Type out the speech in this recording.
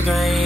disagree